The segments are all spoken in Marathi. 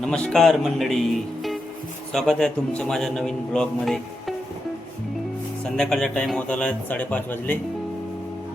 नमस्कार मंडळी. स्वागत आहे तुमचं माझ्या नवीन ब्लॉगमध्ये. संध्याकाळचा टाईम होत आला आहे साडेपाच वाजले.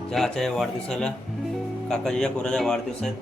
ज्याच्या या वाढदिवसाला काकाजीच्या पोराचा वाढदिवस आहेत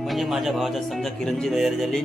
म्हणजे माझ्या भावाच्या समजा किरणची तयारी झाली.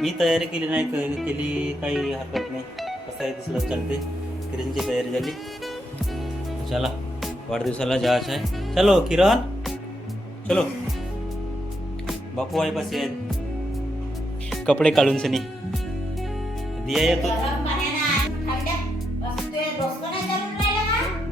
मी तयारी केली नाही क- केली काही हरकत नाही. कसं आहे दिसलं चालते किरणची तयारी झाली. चला वाढदिवसाला जायचं आहे. चलो किरण. चलो. बापू आई पाशी आहेत. कपडे काढून सनी. दिया येतो.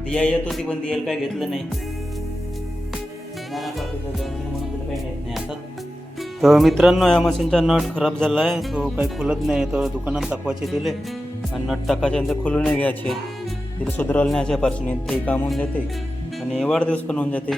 दिया येत होती पण दियाला काय घेतलं नाही. म्हणून काही नाही आता. तर मित्रांनो या मशीनचा नट खराब झाला आहे तो काही खुलत नाही तर दुकानात दाखवायचे दिले. आणि नट टाकायचे आणि ते खुलून नाही घ्यायचे. तिला सुधारायला न्यायच्या पार्शनी ते काम होऊन जाते. आणि वाढदिवस पण होऊन जाते.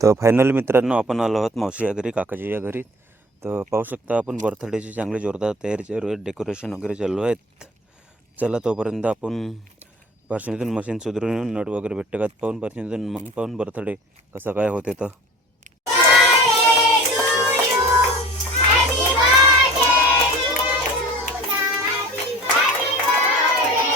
तर फायनली मित्रांनो आपण आलो आहोत मावशी या घरी काकाजी या घरी. तर पाहू शकता आपण बर्थडेची चांगली जोरदार तयारी डेकोरेशन वगैरे चालू आहेत. चला तोपर्यंत आपण पार्शनीतून मशीन सुधरून येऊन नट वगैरे भेटते का? पाहून पार्शनीतून मग पाहून बर्थडे कसा काय होते तर.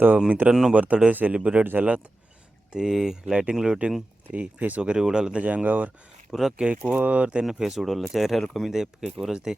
तर मित्रांनो बर्थडे सेलिब्रेट झालात. ते लायटिंग लायटिंग ते फेस वगैरे उडालं त्याच्या अंगावर. पुरा केकवर त्यानं फेस उडवला. चेहऱ्यावर कमी ते केकवरच ते.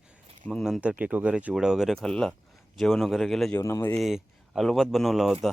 मग नंतर केक वगैरे चिवडा वगैरे खाल्ला. जेवण वगैरे केलं. जेवणामध्ये आलूभात बनवला होता.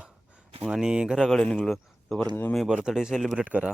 मग आणि घराकडे निघलो. तोपर्यंत तुम्ही बर्थडे सेलिब्रेट करा.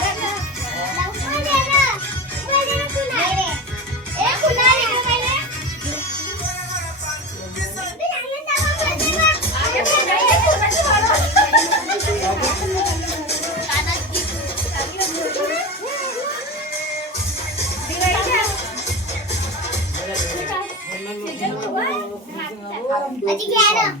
Hadi gel.